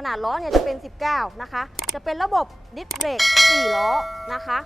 ขนาดล้อเนี่ยจะเป็น 19 นะคะ จะเป็นระบบดิสเบรก4ล้อนะคะ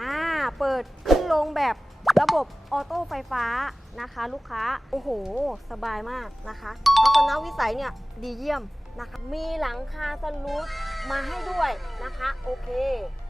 อ่าเปิดขึ้นลงแบบระบบออโต้ไฟฟ้านะคะ ลูกค้า โอ้โห สบายมากนะคะทัศนวิสัยเนี่ยดีเยี่ยมนะคะ มีหลังคาสลูปมาให้ด้วยนะคะ โอเค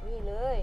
นี่เลย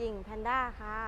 กิ่งแพนด้าค่ะ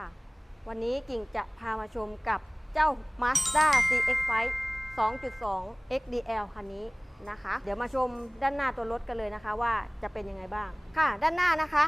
วันนี้กิ่งจะพามาชมกับเจ้า Mazda CX-5 2.2 XDL คันนี้นะคะ เดี๋ยวมาชมด้านหน้าตัวรถกันเลยนะคะว่าจะเป็นยังไงบ้าง ค่ะ ด้านหน้านะคะ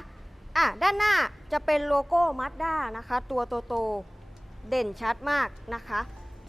อะ ด้านหน้าจะเป็นโลโก้ Mazda นะคะ ตัวโตๆเด่นชัดมากนะคะ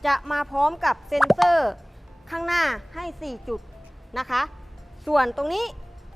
จะมาพร้อมกับเซ็นเซอร์ข้างหน้าให้ 4 จุดนะคะ ส่วนตรงนี้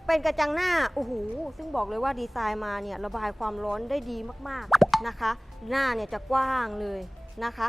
เป็นกระจังหน้าโอ้โหซึ่งบอกเลยว่าดีไซน์มาเนี่ยระบายความร้อนได้ดีมากๆนะคะ หน้าเนี่ยจะกว้างเลยนะคะ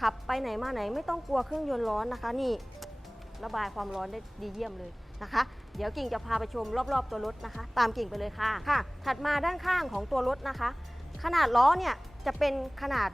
ขับไปไหนมาไหนไม่ต้องกลัวเครื่องยนต์ร้อนนะคะ นี่ระบายความร้อนได้ดีเยี่ยมเลยนะคะ เดี๋ยวกิ่งจะพาไปชมรอบๆตัวรถนะคะ ตามกิ่งไปเลยค่ะค่ะ ถัดมาด้านข้างของตัวรถนะคะ ขนาดล้อเนี่ยจะเป็นขนาด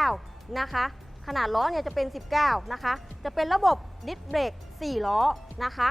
19 นะคะ ขนาดล้อเนี่ยจะเป็น 19 นะคะ จะเป็นระบบดิสเบรก4ล้อนะคะ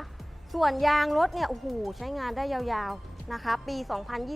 ส่วนยางรถเนี่ยโอ้โหใช้งานได้ยาวๆนะคะ ปี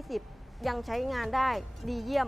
2020 ยังใช้งานได้ดีเยี่ยม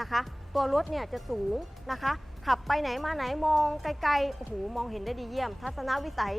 นะคะ ตัวรถเนี่ยจะสูงนะคะ ขับไปไหนมาไหนมองไกลๆโอ้โหมองเห็นได้ดีเยี่ยม ทัศนวิสัย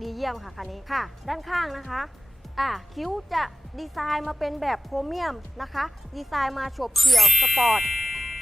ดีเยี่ยมค่ะคันนี้ค่ะ ด้านข้างนะคะอะคิ้วจะดีไซน์มาเป็นแบบโครเมียมนะคะ ดีไซน์มาฉบเฉี่ยวสปอร์ต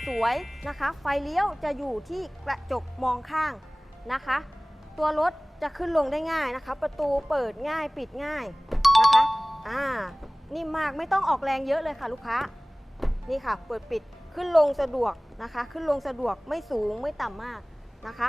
สวยนะคะ ไฟเลี้ยวจะอยู่ที่กระจกมองข้างนะคะ ตัวรถ จะขึ้นลงได้ง่ายนะคะ ประตูเปิดง่ายปิดง่ายนะคะอ่านิ่มมากไม่ต้องออกแรงเยอะเลยค่ะ ลูกค้านี่ค่ะ เปิดปิดขึ้นลงสะดวกนะคะ ขึ้นลงสะดวกไม่สูงไม่ต่ำมากนะคะ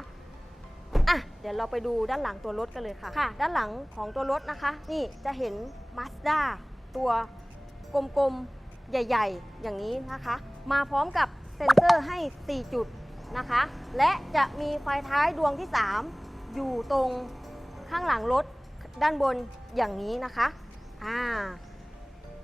อะเดี๋ยวเราไปดูด้านหลังตัวรถกันเลยค่ะค่ะ ด้านหลังของตัวรถนะคะ นี่จะเห็น Mazda ตัวกลมๆ ใหญ่ๆ อย่างนี้นะคะ มาพร้อมกับเซ็นเซอร์ให้ 4 จุดนะคะ และจะมีไฟท้ายดวงที่ 3 อยู่ตรงข้างหลังรถด้านบนอย่างนี้นะคะอ่า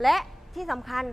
และที่สำคัญ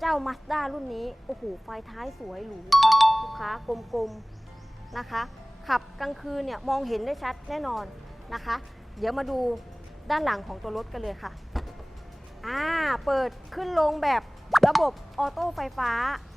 เจ้า Mazda รุ่นนี้ โอ้โห ไฟท้ายสวยหรูค่ะลูกค้ากลมๆนะคะ ขับกลางคืนเนี่ยมองเห็นได้ชัดแน่นอนนะคะ เดี๋ยวมาดูด้านหลังของตัวรถกันเลยค่ะอ่าเปิดขึ้นลงแบบระบบออโต้ไฟฟ้า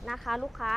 นะคะ ลูกค้า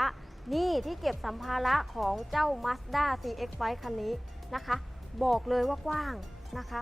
นี่ที่เก็บสัมภาระของเจ้า Mazda CX-5 คันนี้นะคะ บอกเลยว่ากว้างนะคะ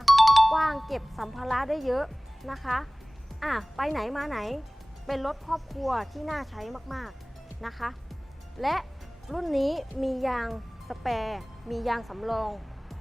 กว้างเก็บสัมภาระได้เยอะนะคะอะไปไหนมาไหนเป็นรถครอบครัวที่น่าใช้มากๆนะคะ และรุ่นนี้มียางสแปร์มียางสำรอง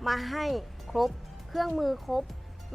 มาให้ครบ เครื่องมือครบ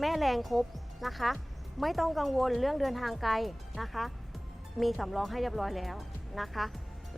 แม่แรงครบนะคะ ไม่ต้องกังวลเรื่องเดินทางไกลนะคะ มีสำรองให้เรียบร้อยแล้วนะคะ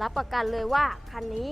รับประกันเลยว่าคันนี้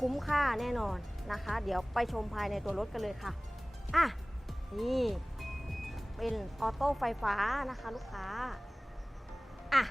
คุ้มค่าแน่นอน นะคะ เดี๋ยวไปชมภายในตัวรถกันเลยค่ะอะนี่เป็นออโต้ไฟฟ้านะคะลูกค้าอะ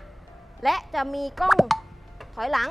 และจะมีกล้องถอยหลัง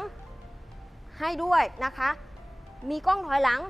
ให้ด้วยนะคะ มีกล้องถอยหลัง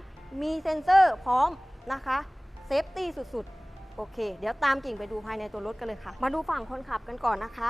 มีเซ็นเซอร์พร้อมนะคะเซฟตี้สุดๆ โอเค เดี๋ยวตามกิ่งไปดูภายในตัวรถกันเลยค่ะ มาดูฝั่งคนขับกันก่อนนะคะ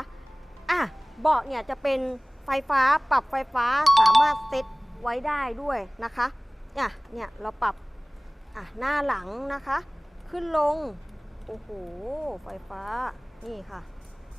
อะเบาะเนี่ยจะเป็นไฟฟ้าปรับไฟฟ้าสามารถเซตไว้ได้ด้วยนะคะ เนี่ยเนี่ยเราปรับอะหน้าหลังนะคะ ขึ้นลง โอ้โห ไฟฟ้า นี่ค่ะ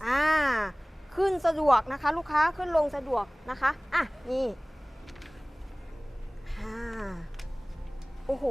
อ่า ขึ้นสะดวกนะคะ ลูกค้าขึ้นลงสะดวกนะคะ อะ นี่อ่าโอ้โห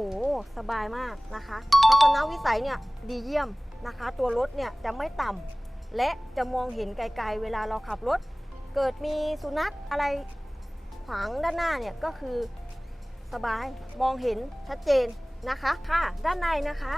สบายมากนะคะทัศนวิสัยเนี่ยดีเยี่ยมนะคะ ตัวรถเนี่ยจะไม่ต่ำและจะมองเห็นไกลๆ เวลาเราขับรถ เกิดมีสุนัขอะไรขวางด้านหน้าเนี่ยก็คือ สบายมองเห็นชัดเจนนะคะค่ะ ด้านในนะคะ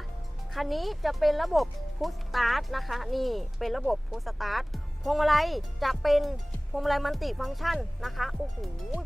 คันนี้จะเป็นระบบพุชสตาร์ทนะคะ นี่เป็นระบบพุชสตาร์ทพวงมาลัยจะเป็นพวงมาลัยมัลติฟังก์ชันนะคะโอ้โห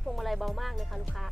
พวงมาลัยเบามากเลยค่ะลูกค้า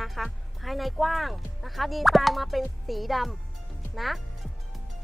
นะคะ ภายในกว้างนะคะ ดีไซน์มาเป็นสีดำนะ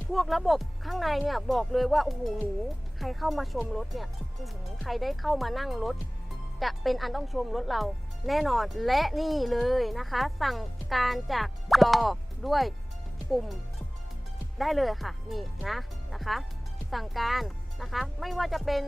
พวกระบบข้างในเนี่ยบอกเลยว่าโอ้โหหรูใครเข้ามาชมรถเนี่ยใครได้เข้ามานั่งรถ จะเป็นอันต้องชมรถเรา แน่นอนและนี่เลยนะคะ สั่งการจากจอด้วยปุ่มได้เลยค่ะนี่นะนะคะ สั่งการนะคะไม่ว่าจะเป็น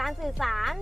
การสื่อสาร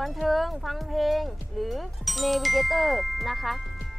บันเทิง ฟังเพลง หรือ Navigator นะคะ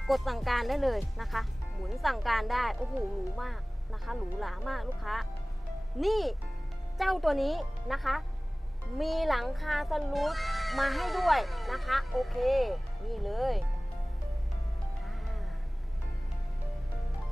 กดสั่งการได้เลยนะคะ หมุนสั่งการได้โอ้โหหรูมากนะคะหรูหรามากลูกค้า นี่เจ้าตัวนี้นะคะ มีหลังคาสลูปมาให้ด้วยนะคะ โอเค นี่เลย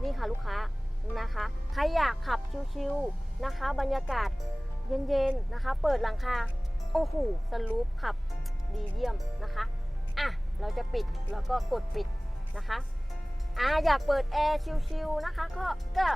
นี่ค่ะลูกค้านะคะ ใครอยากขับชิวๆนะคะ บรรยากาศเย็นๆนะคะ เปิดหลังคา โอ้โหสลูปขับดีเยี่ยมนะคะอะเราจะปิดแล้วก็กดปิดนะคะอ่าอยากเปิดแอร์ชิวๆนะคะ ก็ก็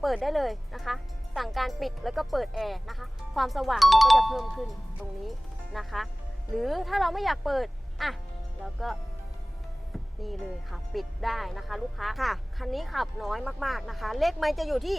เปิดได้เลยนะคะ สั่งการปิดแล้วก็เปิดแอร์นะคะ ความสว่างมันก็จะเพิ่มขึ้นตรงนี้นะคะ หรือถ้าเราไม่อยากเปิดอะแล้วก็นี่เลยค่ะ ปิดได้นะคะลูกค้าค่ะ คันนี้ขับน้อยมากๆนะคะ เลขไมล์จะอยู่ที่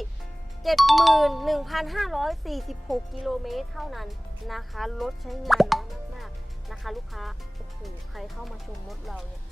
71,546 กิโลเมตรเท่านั้นนะคะรถใช้งานน้อยมากๆนะคะ ลูกค้าโอ้โหใครเข้ามาชมรถเราเนี่ย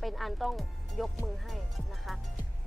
เป็นอันต้องยกมือให้นะคะเ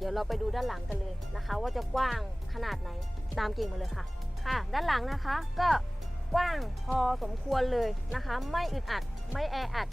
ดี๋ยวเราไปดูด้านหลังกันเลยนะคะ ว่าจะกว้างขนาดไหนตามกิ่งมาเลยค่ะค่ะ ด้านหลังนะคะก็กว้างพอสมควรเลยนะคะ ไม่อึดอัดไม่แออัด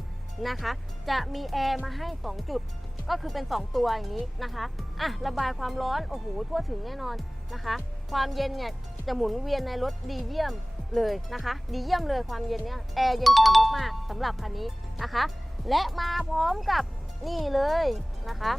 นะคะ จะมีแอร์มาให้ 2 จุดก็คือเป็น 2 ตัวอย่างนี้นะคะอะระบายความร้อนโอ้โหทั่วถึงแน่นอนนะคะ ความเย็นเนี่ยจะหมุนเวียนในรถดีเยี่ยมเลยนะคะ ดีเยี่ยมเลยความเย็นเนี่ยแอร์เย็นฉ่ำมากๆสำหรับคันนี้นะคะ และมาพร้อมกับนี่เลยนะคะ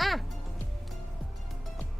อะ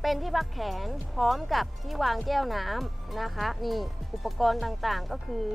เป็นที่พักแขนพร้อมกับที่วางแก้วน้ำนะคะ นี่อุปกรณ์ต่างๆก็คือ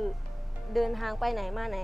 เดินทางไปไหนมาไหน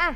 อะ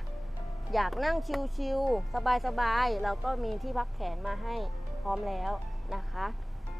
อยากนั่งชิลๆสบายๆเราก็มีที่พักแขนมาให้พร้อมแล้วนะคะ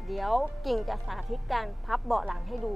เดี๋ยวกิ่งจะสาธิตการพับเบาะหลังให้ดู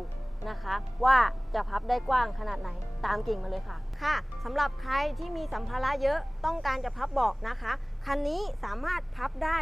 นะคะ ว่าจะพับได้กว้างขนาดไหนตามกิ่งมาเลยค่ะ ค่ะสำหรับใครที่มีสัมภาระเยอะต้องการจะพับเบาะนะคะคันนี้สามารถพับได้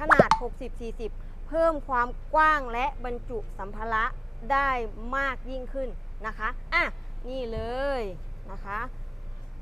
ขนาด 60-40 พิ่มความกว้างและบรรจุสัมภาระได้มากยิ่งขึ้นนะคะอะนี่เลยนะคะ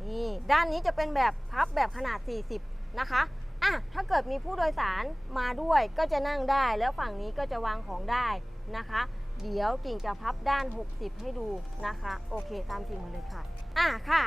นี่ด้านนี้จะเป็นแบบพับแบบขนาด 40 นะคะอะถ้าเกิดมีผู้โดยสารมาด้วยก็จะนั่งได้ แล้วฝั่งนี้ก็จะวางของได้นะคะ เดี๋ยวกิ่งจะพับด้าน 60 ให้ดูนะคะ โอเค ตามกิ่งมาเลยค่ะอะค่ะ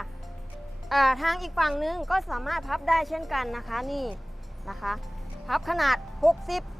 อ่าทางอีกฝั่งนึงก็สามารถพับได้เช่นกันนะคะนี่นะคะ พับขนาด 60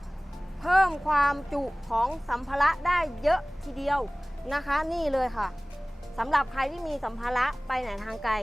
เพิ่มความจุของสัมภาระได้เยอะทีเดียวนะคะ นี่เลยค่ะสำหรับใครที่มีสัมภาระไปไหนทางไกล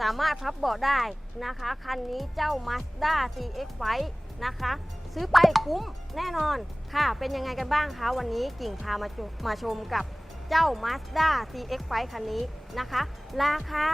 สามารถพับเบาะได้นะคะ คันนี้เจ้า Mazda CX Fight นะคะ ซื้อไปคุ้มแน่นอนค่ะ เป็นยังไงกันบ้างคะ วันนี้กิ่งพามาชมาชมกับเจ้า Mazda CX Fight คันนี้นะคะ ราคา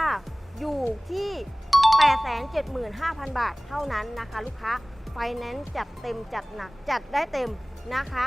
อยู่ที่ 875,000 บาทเท่านั้นนะคะ ลูกค้า ไฟแนนซ์จัดเต็มจัดหนักจัดได้เต็มนะคะ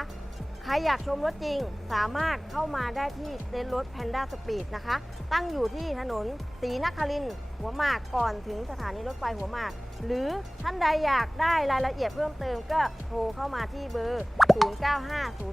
ใครอยากชมรถจริงสามารถเข้ามาได้ที่เต็นท์รถ Panda Speed นะคะ ตั้งอยู่ที่ถนนศรีนครินทร์หัวหมากก่อนถึงสถานีรถไฟหัวหมาก หรือท่านใดอยากได้รายละเอียดเพิ่มเติมก็โทรเข้ามาที่เบอร์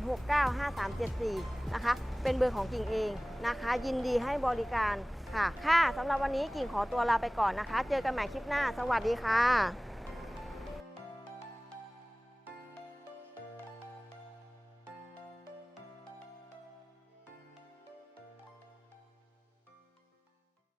0950695374 นะคะ เป็นเบอร์ของกิ่งเองนะคะ ยินดีให้บริการค่ะ ค่ะสำหรับวันนี้กิ่งขอตัวลาไปก่อนนะคะ เจอกันใหม่คลิปหน้า สวัสดีค่ะ